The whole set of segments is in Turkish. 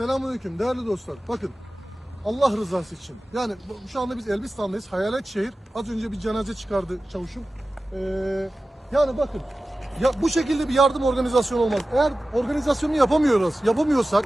Selamünaleyküm değerli dostlar. Bakın Allah rızası için. Yani şu anda biz Elbistan'dayız. Hayalet şehir. Az önce bir cenaze çıkardı çavuşum. Ee, yani bakın ya bu şekilde bir yardım organizasyonu olmaz. Eğer organizasyonu yapamıyoruz, yapamıyorsak,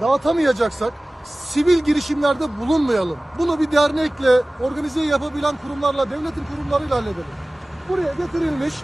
dağıtamayacaksak sivil girişimlerde bulunmayalım. Bunu bir dernekle, organize yapabilen kurumlarla, devletin kurumlarıyla halledelim. Buraya getirilmiş,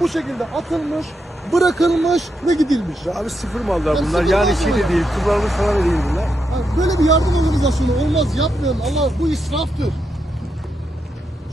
bu şekilde atılmış, bırakılmış ve gidilmiş. Abi sıfır mallar Yani bunlar. sıfır Yani mallar şey de değil, kullanılmış falan da değil bunlar. Yani böyle bir yardım organizasyonu olmaz yapmayalım. Allah bu israftır.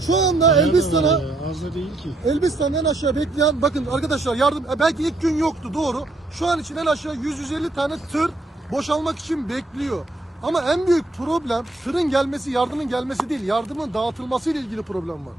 Şu anda Elbistan'a Az değil ki. Elbistan'da en aşağı bekleyen bakın arkadaşlar yardım e, belki ilk gün yoktu doğru. Şu an için en aşağı 100-150 tane tır boşalmak için bekliyor. Ama en büyük problem tırın gelmesi, yardımın gelmesi değil, yardımın dağıtılması ile ilgili problem var.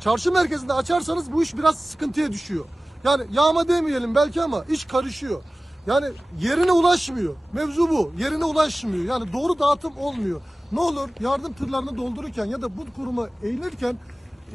Çarşı merkezinde açarsanız bu iş biraz sıkıntıya düşüyor. Yani yağma demeyelim belki ama iş karışıyor. Yani yerine ulaşmıyor. Mevzu bu. Yerine ulaşmıyor. Yani doğru dağıtım olmuyor. Ne olur yardım tırlarını doldururken ya da bu kuruma eğilirken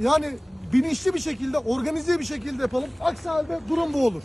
yani bilinçli bir şekilde, organize bir şekilde yapalım. Aksi halde durum bu olur.